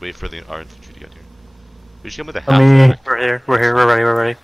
Wait for the our infantry to get here. We should come with a Let half. me We're here. We're here. We're ready. We're ready.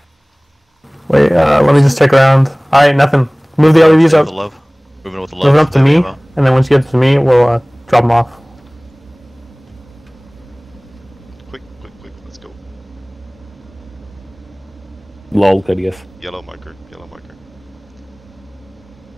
wait. Uh, let me just check around. All right, nothing. Move the LEVs With up. the love. Moving with the love. Move it up to me, go. and then once you get to me, we'll uh, drop them off. Quick, quick, quick. Let's go. Lol, good guess. Yellow marker. Yellow marker.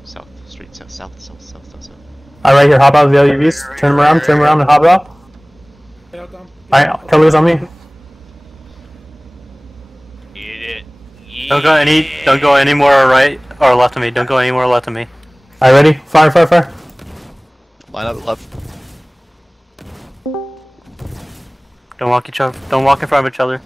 South. Straight south. South. South. South. South. South. All right, here, hop out of the LEVs. Turn them around. Turn them around and hop out. All right, colors on me. Don't go any. Don't go any more right or left of me. Don't go any more left of me. All right, ready? Fire, fire, fire. Line up left. Don't walk each other. Don't walk in front of each other.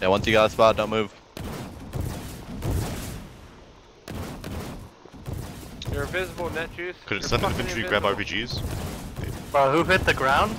Yeah, once you got a spot, don't move. You're invisible, net juice. Could You're some infantry grab. RPGs? Bro, who hit the ground?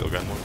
Go grab one.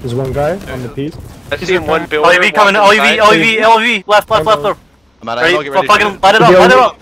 There's one guy on the piece. I see him one builder. LEV coming. walking LEV. by. LEV. LEV. Left. Left. Left. Left. I'm out of Ready? ammo, get Fuck- ready to fucking shoot. light it up. Yeah, Light it we- up.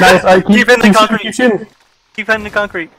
Nice. All right, keep, Keep in the keep shooting, concrete. Keep shooting. Keep hitting the concrete.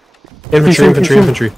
Infantry, infantry, infantry. infantry.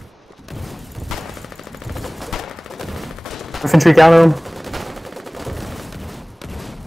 Infantry counter them.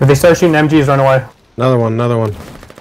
If they start shooting MGs, run away. Another one, another one.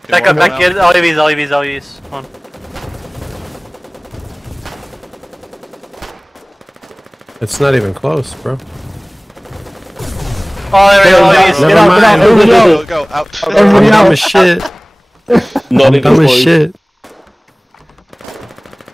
Back up. Back. Get LEVs. LEVs. LEVs. Come on. It's not even close, bro. Oh, there we go. Get out, Never get out, mind. everybody Go, out. go, go, out. Everybody I'm dumb out. as shit. Not I'm even dumb as close. shit.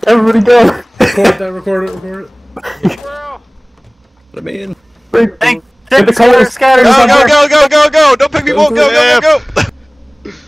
Everybody go. Record that, record it, record it. Squirrel! Let me in. Wait, Hey, Get the colors. Scatter. Go, go, go, go, go, go! Don't pick me up! Go, go, go, go!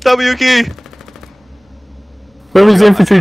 W key! Where was the infantry